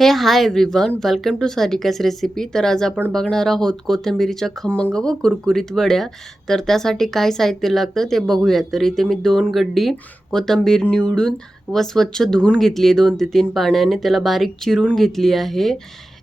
Hey hi everyone welcome to Sarika's recipe. तर आज आपण बघणार आहोत कोथिंबिरीच्या खमंग व कुरकुरीत वड्या. तर त्यासाठी काय साहित्य लागतं ते बघूया. तर इथे मी दोन गड्डी कोथिंबीर निवडून व स्वच्छ धुवून घेतली आहे. दोन ते तीन पाण्याने त्याला बारीक चिरून घेतली आहे.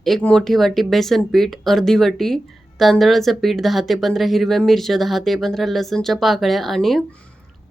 एक मोठी वाटी बेसन पीठ अर्धी वाटी तांदळाचं पीठ दहा ते पंधरा हिरव्या मिरच्या दहा ते पंधरा लसणच्या पाकळ्या आणि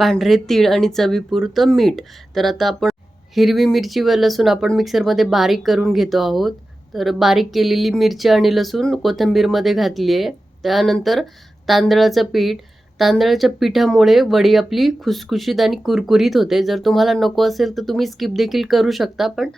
पांढरे तीळ आणि चवीपुरतं मीठ. तर आता आपण हिरवी मिरची व लसूण आपण मिक्सरमध्ये बारीक करून घेतो आहोत. तर बारीक केलेली मिरची आणि लसूण कोथिंबीरमध्ये घातली आहे. त्यानंतर तांदळाचं पीठ. तांदळाच्या पिठामुळे वडी आपली खुसखुशीत आणि कुरकुरीत होते. जर तुम्हाला नको असेल तर तुम्ही स्किप देखील करू शकता पण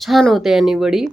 छान होते याने वडी.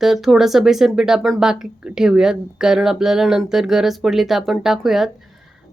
तर थोडंसं बेसन पीठ आपण बाकी ठेवूयात कारण आपल्याला नंतर गरज पडली तर आपण टाकूयात.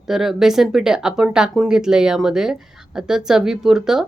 तर बेसन पीठ आपण टाकून घेतलं यामध्ये. आता चवीपुरतं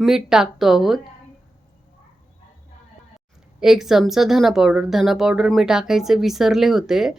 मीठ टाकतो आहोत. एक चमचा धना पावडर. धना पावडर मी टाकायचे विसरले होते.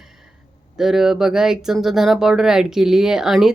तर बघा एक चमचा धना पावडर ॲड केली आहे आणि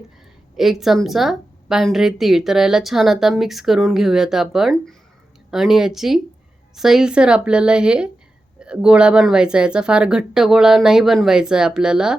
एक चमचा पांढरे तीळ. तर याला छान आता मिक्स करून घेऊयात आपण. आणि याची सैलसर आपल्याला हे गोळा बनवायचा आहे. याचा फार घट्ट गोळा नाही बनवायचा आहे आपल्याला.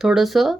थोडंसं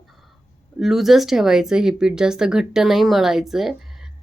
लूजच ठेवायचं हे पीठ. जास्त घट्ट नाही मळायचं आहे.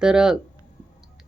तर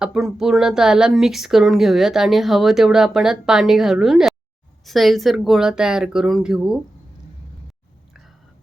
आपण पूर्ण त्याला मिक्स करून घेऊयात आणि हवं तेवढं आपण यात पाणी घालून सैलसर गोळा तयार करून घेऊ.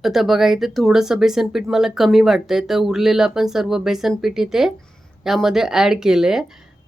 आता बघा इथे थोडंसं बेसन पीठ मला कमी वाटतंय तर उरलेलं आपण सर्व बेसन पीठ इथे यामध्ये ॲड केलं आहे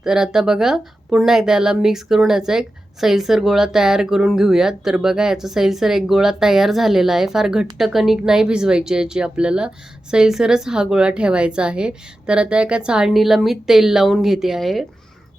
तर आता बघा पुन्हा एकदा याला मिक्स करून याचा एक सैलसर गोळा तयार करून घेऊयात. तर बघा याचा सैलसर एक गोळा तयार झालेला आहे. फार घट्ट कणिक नाही भिजवायची याची आपल्याला. सैलसरच हा गोळा ठेवायचा आहे. तर आता एका चाळणीला मी तेल लावून घेते आहे.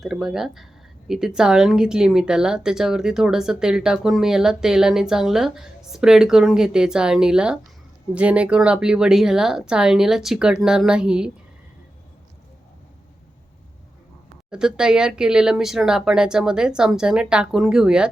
तर बघा इथे चाळण घेतली मी त्याला. त्याच्यावरती थोडंसं तेल टाकून मी याला तेलाने चांगलं स्प्रेड करून घेते चाळणीला. जेणेकरून आपली वडी ह्याला चाळणीला चिकटणार नाही. आता तयार केलेलं मिश्रण आपण याच्यामध्ये चमच्याने टाकून घेऊयात.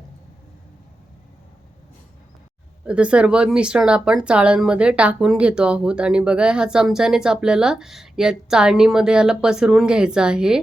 आता सर्व मिश्रण आपण चाळणमध्ये टाकून घेतो आहोत. आणि बघा ह्या चमच्यानेच आपल्याला या चाळणीमध्ये याला पसरून घ्यायचं आहे.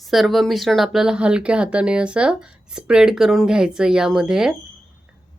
सर्व मिश्रण आपल्याला हलक्या हाताने असं स्प्रेड करून घ्यायचं यामध्ये.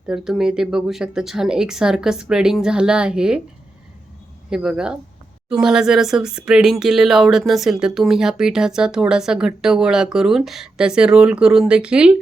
तर तुम्ही ते बघू शकता छान एकसारखं स्प्रेडिंग झालं आहे. हे बघा. तुम्हाला जर असं स्प्रेडिंग केलेलं आवडत नसेल तर तुम्ही ह्या पिठाचा थोडासा घट्ट गोळा करून त्याचे रोल करून देखील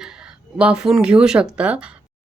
वाफून घेऊ शकता.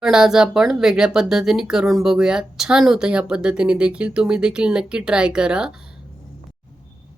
पण आज आपण वेगळ्या पद्धतीने करून बघूया. छान होतं ह्या पद्धतीने देखील. तुम्ही देखील नक्की ट्राय करा.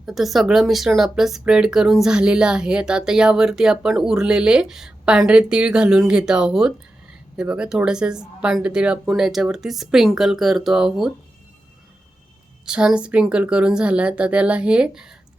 आता सगळं मिश्रण आपलं स्प्रेड करून झालेलं आहे. आता यावरती आपण उरलेले पांढरे तीळ घालून घेत आहोत. हे बघा थोडेसे पांढरे तीळ आपण याच्यावरती स्प्रिंकल करतो आहोत. छान स्प्रिंकल करून झाला आहे तर त्याला हे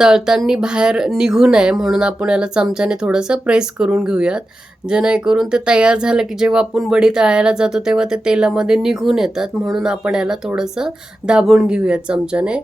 तळताना बाहेर निघू नये म्हणून आपण याला चमच्याने थोडंसं प्रेस करून घेऊयात. जेणेकरून ते तयार झालं की जेव्हा आपण वडी तळायला जातो तेव्हा ते तेलामध्ये निघून येतात म्हणून आपण याला थोडंसं दाबून घेऊयात चमच्याने.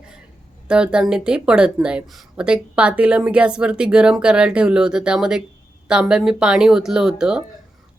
तळताना ते पडत नाही. आता एक पातेलं मी गॅसवरती गरम करायला ठेवलं होतं त्यामध्ये एक तांब्या मी पाणी ओतलं होतं.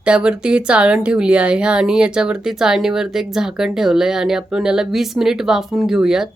त्यावरती ही चाळण ठेवली आहे आणि याच्यावरती चाळणीवरती एक झाकण ठेवलं आहे आणि आपण याला वीस मिनिट वाफून घेऊयात.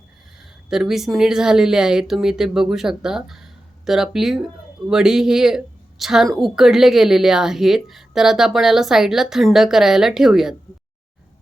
तर वीस मिनिट झालेले आहे तुम्ही ते बघू शकता. तर आपली वडी ही छान उकडले गेलेले आहेत. तर आता आपण याला साईडला थंड करायला ठेवूयात.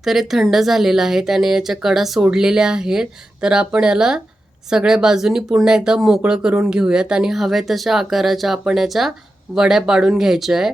तर हे थंड झालेलं आहे त्याने याच्या कडा सोडलेल्या आहेत. तर आपण याला सगळ्या बाजूनी पुन्हा एकदा मोकळं करून घेऊयात आणि हव्या तशा आकाराच्या आपण याच्या वड्या पाडून घ्यायच्या आहे.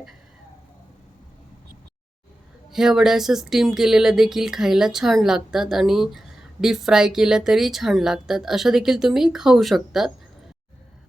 ह्या वड्या असं स्टीम केलेल्या देखील खायला छान लागतात आणि डीप फ्राय केल्या तरी छान लागतात. अशा देखील तुम्ही खाऊ शकतात.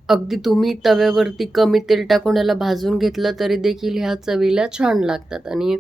अगदी तुम्ही तव्यावरती कमी तेल टाकून याला भाजून घेतलं तरी देखील ह्या चवीला छान लागतात आणि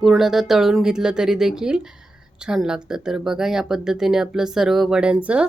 पूर्णतः तळून घेतलं तरी देखील छान लागतं तर बघा या पद्धतीने आपलं सर्व वड्यांचं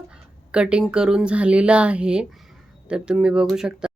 कटिंग करून झालेलं आहे. तर तुम्ही बघू शकता.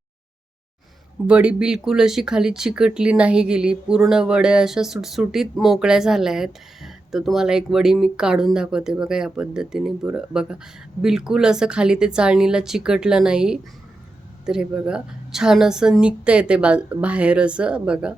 वडी बिलकुल अशी खाली चिकटली नाही गेली. पूर्ण वड्या अशा सुटसुटीत मोकळ्या झाल्या आहेत. तर तुम्हाला एक वडी मी काढून दाखवते बघा या पद्धतीने. बरं बघा. बिलकुल असं खाली ते चाळणीला चिकटलं नाही. तर हे बघा छान असं निघतं येते बा बाहेर असं बघा.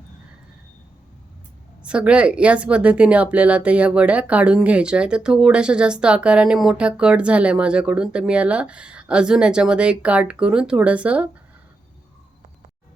सगळ्या याच पद्धतीने आपल्याला आता ह्या वड्या काढून घ्यायच्या आहेत. तर थोड्याशा जास्त आकाराने मोठ्या कट झाल्या आहे माझ्याकडून. तर मी याला अजून याच्यामध्ये एक काट करून थोडंसं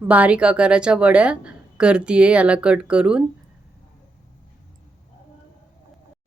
बारीक आकाराच्या वड्या करतीये याला कट करून.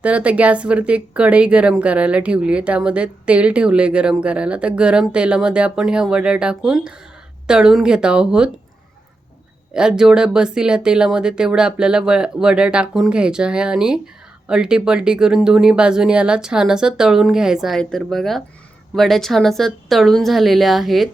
तर आता गॅसवरती एक कढई गरम करायला ठेवली आहे. त्यामध्ये तेल ठेवलं आहे गरम करायला. तर गरम तेलामध्ये आपण ह्या वड्या टाकून तळून घेत आहोत. यात जेवढं बसतील ह्या तेलामध्ये तेवढं आपल्याला व वड्या टाकून घ्यायच्या आहे आणि अलटी पलटी करून दोन्ही बाजूने याला छान असं तळून घ्यायचं आहे. तर बघा वड्या छान असं तळून झालेल्या आहेत.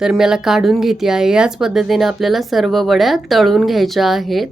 तर मी याला काढून घेते आहे. याच पद्धतीने आपल्याला सर्व वड्या तळून घ्यायच्या आहेत.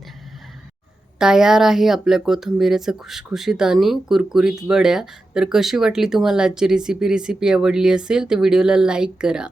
तयार आहे आपल्या कोथिंबिरीचं खुशखुशीत आणि कुरकुरीत वड्या. तर कशी वाटली तुम्हाला आजची रेसिपी रेसिपी आवडली असेल तर व्हिडिओला लाईक करा.